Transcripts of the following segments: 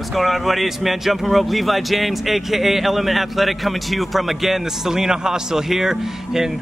What's going on everybody? It's man jumping rope Levi James aka Element Athletic coming to you from again the Selina Hostel here in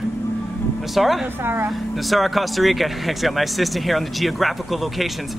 Nosara? Nosara. Nosara, Costa Rica. Next got my assistant here on the geographical locations.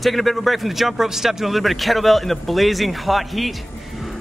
Taking a bit of a break from the jump rope step, doing a little bit of kettlebell in the blazing hot heat.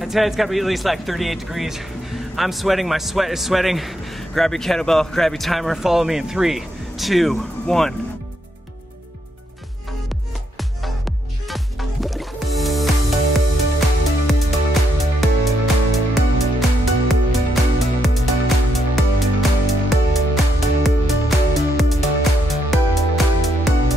I tell you it's gotta be at least like 38 degrees. I'm sweating, my sweat is sweating. Grab your kettlebell, grab your timer, follow me in three, two, one.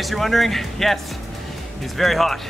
Case you're wondering, yes, it's very hot.